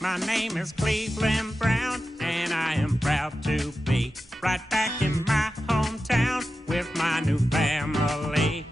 My name is Cleveland Brown, and I am proud to be right back in my hometown with my new family.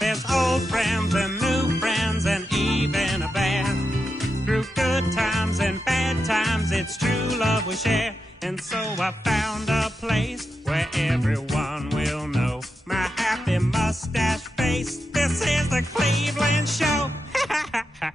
There's old friends and new friends, and even a band. Through good times and bad times, it's true love we share. And so I found a place where everyone will know my happy mustache face. This is the Cleveland Show.